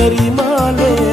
मेरी माले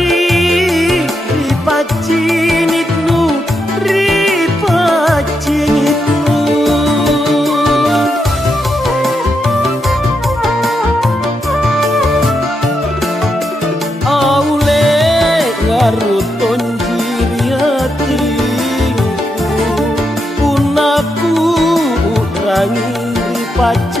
what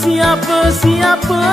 siapa-siapa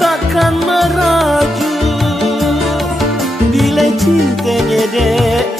takkan merajuk Bila cintanya dek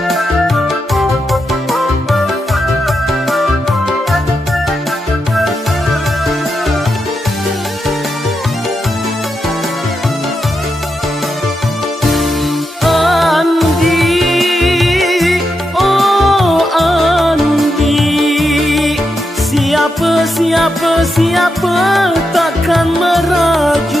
siapa-siapa takkan merajuk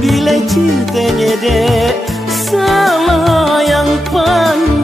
Bila cintanya dek salah yang pandang.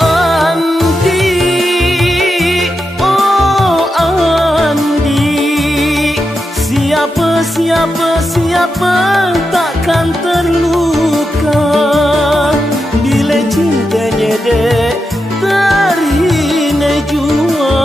Andi, oh Andi. Siapa-siapa siapa takkan terluka dek tarine jua.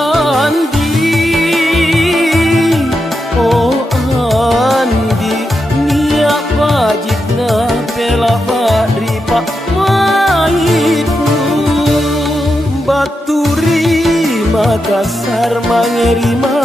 Andi oh andi niat wajib na pela padri pak maitu baturi Makassar mangeri Malaysia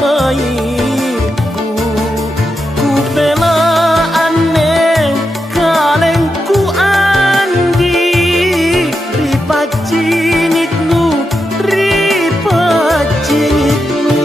bayiku ku bela ane kalengku andi. Ripat cinitmu ripat cinitmu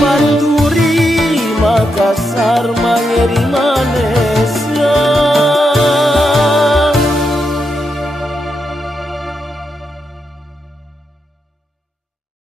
panturi Makassar mangeri maneh